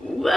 Wow.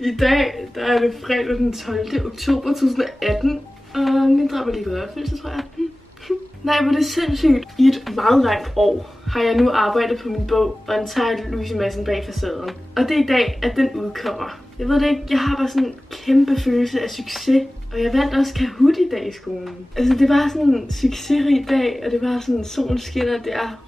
I dag, der er det fredag den 12. oktober 2018, og min drøm er lige gået opfyldelse, tror jeg. Mm. Nej, hvor det er sindssygt. I et meget langt år har jeg nu arbejdet på min bog, og den tager Louise Madsen bag facaden. Og det er i dag, at den udkommer. Jeg ved det ikke, jeg har bare sådan kæmpe følelse af succes. Og jeg vandt også Kahoot i dag i skolen. Altså det var sådan en succesrig dag, og det var sådan solen skinner, det er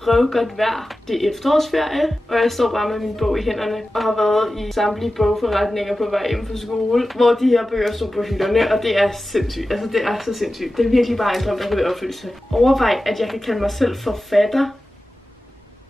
røv godt vejr. Det er efterårsferie, og jeg står bare med min bog i hænderne, og har været i samtlige bogforretninger på vej hjem fra skole, hvor de her bøger stod på hylderne, og det er sindssygt. Altså det er så sindssygt. Det er virkelig bare en drøm, der kan opfylde sig. Overvej, at jeg kan kalde mig selv forfatter.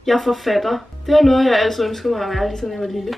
Jeg forfatter. Det er noget, jeg altid ønskede mig at være, lige siden jeg var lille.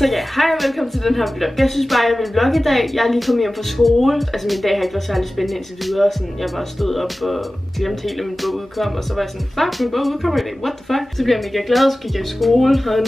Så ja, hej og velkommen til den her vlog. Jeg synes bare, jeg vil vlogge i dag. Jeg er lige kommet hjem fra skole. Altså min dag har ikke været særlig spændende indtil videre. Sådan, jeg bare stod op og glemte helt, at min bog udkom. Og så var jeg sådan, fuck, min bog udkommer i dag. What the fuck? Så blev jeg mega glad, så gik jeg i skole. Havde en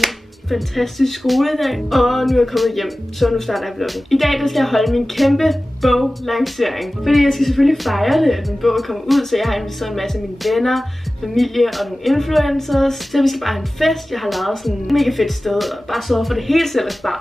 fantastisk skoledag, og nu er jeg kommet hjem, så nu starter jeg vloggen. I dag der skal jeg holde min kæmpe boglancering, fordi jeg skal selvfølgelig fejre det, at min bog er kommet ud, så jeg har inviteret en masse af mine venner, familie og nogle influencers. Så vi skal bare have en fest. Jeg har lavet sådan et mega fedt sted, og bare sørget for det hele selv, og bare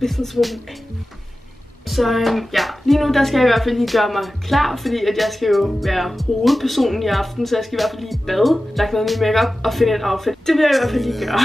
businesswoman. Så øhm, ja, lige nu der skal jeg i hvert fald lige gøre mig klar, fordi at jeg skal jo være hovedpersonen i aften, så jeg skal i hvert fald lige bade, lagt noget ny makeup og finde et outfit. Det vil jeg i hvert fald lige gøre.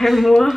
Hej mor.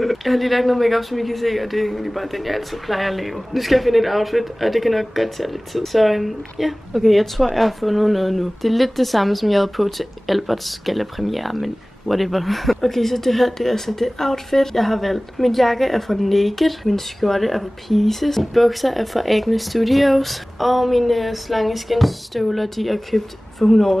jeg har lige lagt noget makeup, som I kan se, og det er egentlig bare den, jeg altid plejer at lave. Nu skal jeg finde et outfit, og det kan nok godt tage lidt tid. Så øhm, ja. Okay, jeg tror, jeg har fundet noget nu. Det er lidt det samme, som jeg havde på til Alberts gala-premiere, men whatever. okay, så det her, det er altså det outfit, jeg har valgt. Min jakke er fra Naked, min skjorte er fra Pieces, mine bukser er fra Agnes Studios, og mine slangeskinstøvler, de er købt for 100 år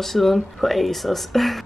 siden på Asos.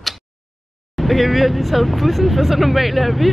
Okay, vi har lige taget bussen, for så normalt er vi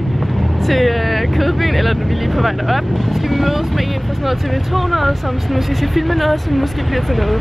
til øh, Kødbyen, eller vi er lige på vej derop. Så skal vi mødes med en fra sådan noget TV200, som sådan, måske skal filme noget, som måske bliver til noget.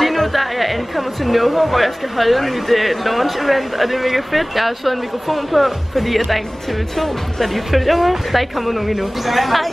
Lige nu der er jeg ankommet til Novo, hvor jeg skal holde mit øh, launch event, og det er mega fedt. Jeg har også fået en mikrofon på, fordi at der er en på TV2, der lige følger mig. Der er ikke kommet nogen endnu. Hej!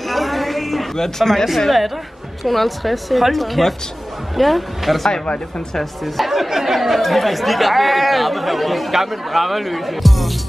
Hvor mange sider er der? 250. Hold nu kæft. Ja. Ej, hvor er det fantastisk. Det er faktisk lige gammel rammerløse.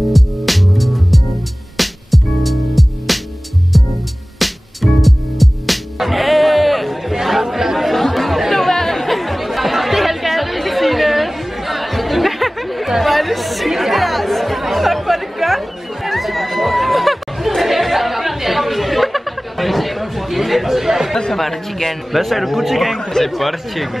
Butter chicken. Hvad sagde du? Good chicken? Jeg sagde butter chicken.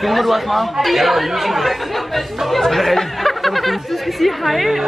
Filmer du også meget? Du skal sige hej.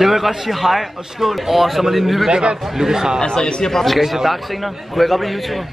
Jeg vil godt sige hej og skål. Åh, oh, så må lige nybegynder. Lukas har... Altså, jeg siger bare... Skal I se Dark senere? Kunne jeg godt blive YouTuber?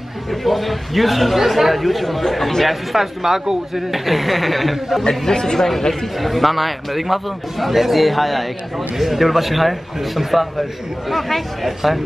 YouTube? Ja, YouTuber. Ja, jeg synes faktisk, du er meget god til det. er det næste tilbage rigtigt? Nej, nej, men er det ikke meget fedt? Ja, det har jeg ikke. Jeg vil bare sige hej, som far faktisk. Åh, hej. Hej.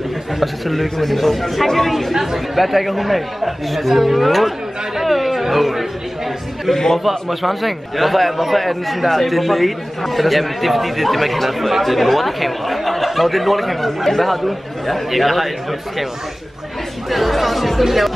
Og så tillykke med din bog. Hvad drikker hun af? Skål. Hvorfor, må jeg spørge om ting? Hvorfor, er, hvorfor er den sådan der delayed? Er der Jamen, det er fordi, det er det, man kalder for et øh, lortekamera. Nå, det er et lortekamera. Hvad har du? Ja, Jeg har et lortekamera.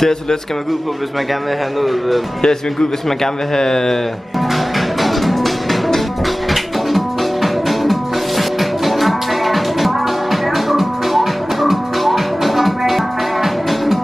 Det er så let skal man gå ud på, hvis man gerne vil have noget... Øh, det er simpelthen gå ud, hvis man gerne vil have...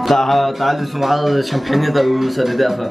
Der er, der er lidt for meget øh, champagne derude, så det er derfor.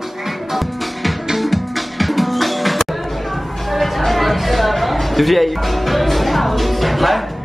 Det er fordi, jeg... Hej.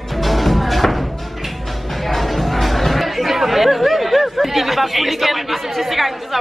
Fordi vi var fulde igen, ligesom sidste gang, vi så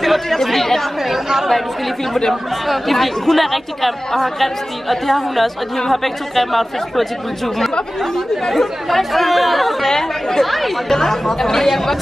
Det var fordi, at, nej, du skal lige filme på dem. Det er fordi, hun er rigtig grim og har grim stil, og det har hun også, og de har begge to grimme outfits på til kulturen.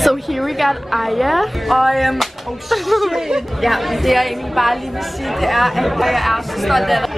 So here we got Aya. Og øhm, Oh shit. ja, det jeg egentlig bare lige vil sige, det er, at jeg er så stolt af dig.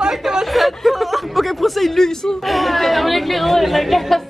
Fuck, det var tæt på. Okay, prøv at se lyset. Jeg vil ikke lige ud eller gas.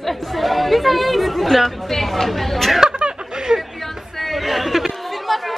Vi ses. Nå.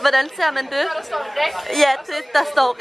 Hvordan ser man det? Ja, det, der står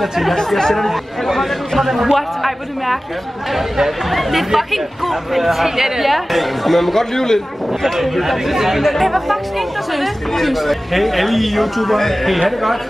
rigtigt. What? Ej, hvor er det mærkeligt. Det er fucking god kvalitet. Ja, det Ja. Man må godt lyve lidt. Hey, hvad fuck skete der så det? Hey, alle I YouTubere. Kan I have det godt?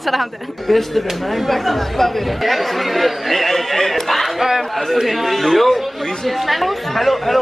Så er der ham der. Bedste venner, ikke? Hallo, hallo.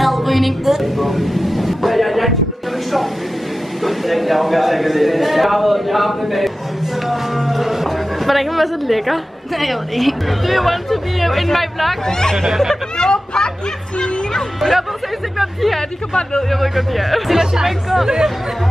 Adrygning. Hvordan kan man være så lækker? Nej, jeg ved det ikke. Do you want to be in my vlog? Jo, pak i. Jeg ved seriøst ikke, hvem de er. De kommer bare ned. Jeg ved ikke, hvem de er. Det er ikke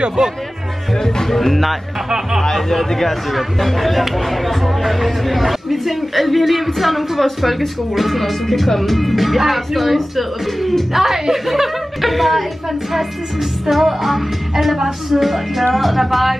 Nej. Nej, ja, det gør jeg sikkert. Vi tænkte, at vi har lige inviteret nogen på vores folkeskole og sådan noget, som kan komme. Vi har stadig i stedet. Nej! Det var et fantastisk sted, og alle var søde og glade, og der var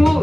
god,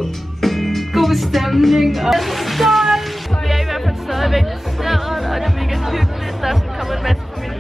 god stemning. Og jeg er så stolt! Vi er i hvert fald stadigvæk i stedet, og det er mega hyggeligt. Der er sådan kommet en masse fra min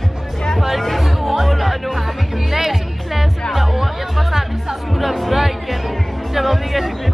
folkeskole,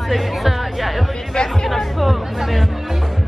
ting, så ja, jeg ved ikke, hvad vi finder på, men øh,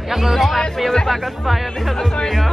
jeg er rød træt, men jeg vil bare godt fejre det her noget mere.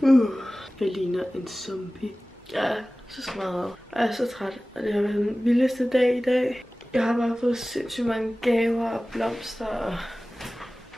Uh, jeg ligner en zombie. Jeg er så smadret. Og jeg er så træt, og det har været den vildeste dag i dag. Jeg har bare fået sindssygt mange gaver og blomster og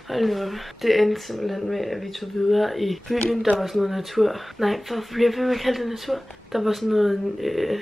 Hold nu op. Det endte simpelthen med, at vi tog videre i byen. Der var sådan noget natur. Nej, for bliver jeg ved med at kalde det natur? Der var sådan noget øh,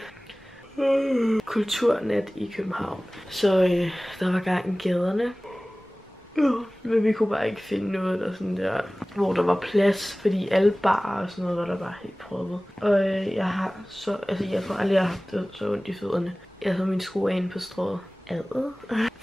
hmm, kulturnat i København. Så øh, der var gang i gaderne. Uh, men vi kunne bare ikke finde noget, der sådan der, hvor der var plads, fordi alle barer og sådan noget var der bare helt proppet. Og øh, jeg har så, altså jeg tror aldrig, jeg har haft det så ondt i fødderne. Jeg havde min sko af på strået. Ad.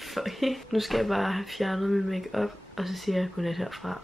Nu skal jeg bare have fjernet min makeup og så siger jeg godnat herfra.